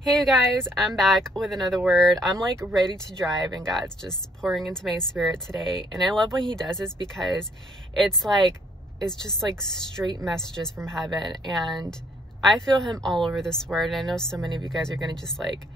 Hey you guys, I'm back with another word. I'm like ready to drive and God's just pouring into my spirit today. And I love when he does this because it's like it's just like straight messages from heaven and I feel him all over this word and I know so many of you guys are going to just like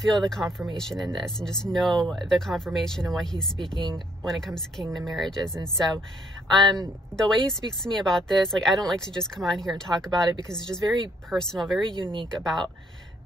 feel the confirmation in this and just know the confirmation and what he's speaking when it comes to kingdom marriages. And so um the way he speaks to me about this, like I don't like to just come on here and talk about it because it's just very personal, very unique about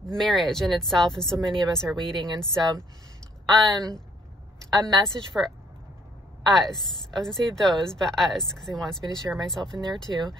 marriage in itself and so many of us are waiting. And so um a message for us i was gonna say those but us because he wants me to share myself in there too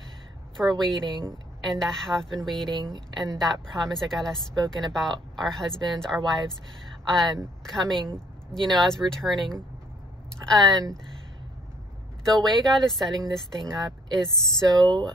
for waiting and that have been waiting and that promise that god has spoken about our husbands our wives um coming you know as returning. Um the way god is setting this thing up is so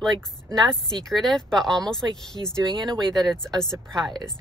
like not secretive, but almost like he's doing it in a way that it's a surprise.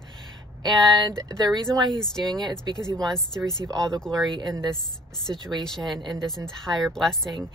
And the reason why he's doing it is because he wants to receive all the glory in this situation, in this entire blessing.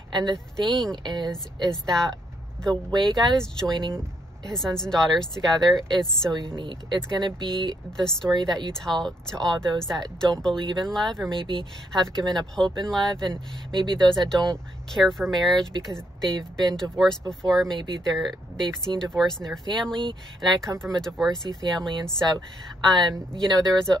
And the thing is, is that the way God is joining his sons and daughters together is so unique. It's going to be the story that you tell to all those that don't believe in love or maybe have given up hope in love and maybe those that don't care for marriage because they've been divorced before, maybe they're they've seen divorce in their family and I come from a divorcee family and so um you know there was a,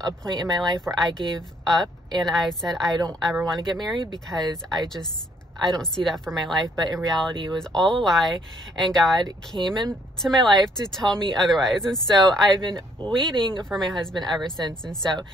a point in my life where I gave up and I said I don't ever want to get married because I just I don't see that for my life, but in reality, it was all a lie. And God came into my life to tell me otherwise. And so I've been waiting for my husband ever since. And so,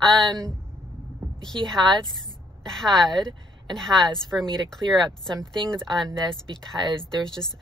um, he has had and has for me to clear up some things on this because there's just,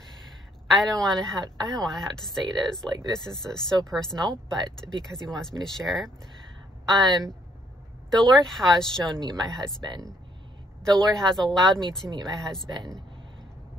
I don't want to have, I don't want to have to say this. Like, this is so personal, but because he wants me to share. Um, the Lord has shown me my husband the Lord has allowed me to meet my husband.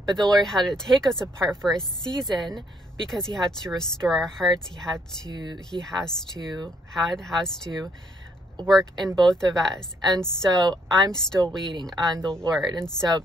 But the Lord had to take us apart for a season because he had to restore our hearts. He had to, he has to, had, has to work in both of us. And so I'm still waiting on the Lord. And so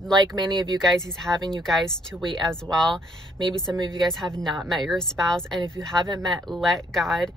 like many of you guys, he's having you guys to wait as well. Maybe some of you guys have not met your spouse. And if you haven't met, let God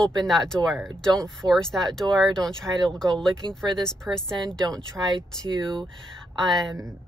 open that door. Don't force that door. Don't try to go looking for this person. Don't try to um,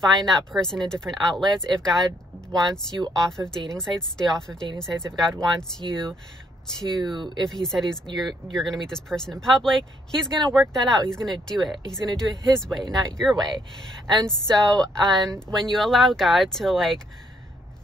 find that person in different outlets. If God wants you off of dating sites, stay off of dating sites. If God wants you to if he said he's you're you're gonna meet this person in public he's gonna work that out he's gonna do it he's gonna do it his way not your way and so um when you allow god to like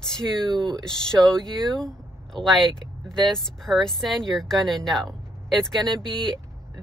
to show you like this person, you're gonna know. It's gonna be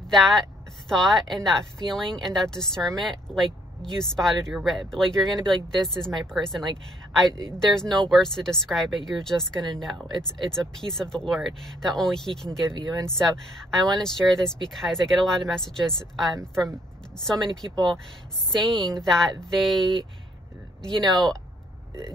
that thought and that feeling and that discernment like you spotted your rib. Like you're gonna be like, this is my person. Like I there's no words to describe it. You're just gonna know. It's it's a piece of the Lord that only He can give you. And so I want to share this because I get a lot of messages um, from so many people saying that they, you know,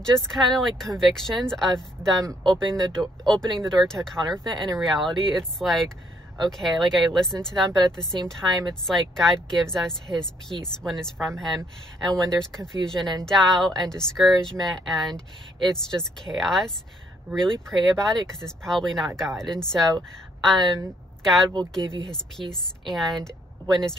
just kind of like convictions of them opening the door opening the door to a counterfeit and in reality it's like okay like i listen to them but at the same time it's like god gives us his peace when it's from him. And when there's confusion and doubt and discouragement and it's just chaos really pray about it because it's probably not god. And so um god will give you his peace and when it's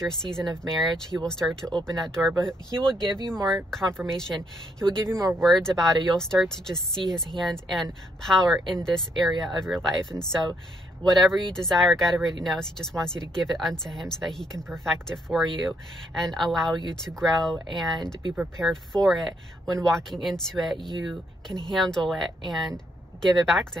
your season of marriage, he will start to open that door, but he will give you more confirmation. He will give you more words about it. You'll start to just see his hands and power in this area of your life. And so whatever you desire, God already knows. He just wants you to give it unto him so that he can perfect it for you and allow you to grow and be prepared for it. When walking into it, you can handle it and give it back to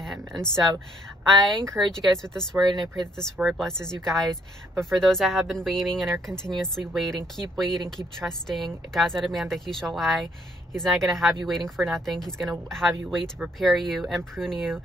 him. And so I encourage you guys with this word and I pray that this word blesses you guys. But for those that have been waiting and are continuously waiting, keep waiting, keep trusting. God's not a man that he shall lie. He's not going to have you waiting for nothing. He's going to have you wait to prepare you and prune you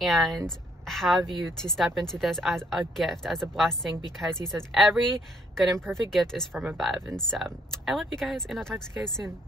and have you to step into this as a gift, as a blessing, because he says every good and perfect gift is from above. And so I love you guys and I'll talk to you guys soon.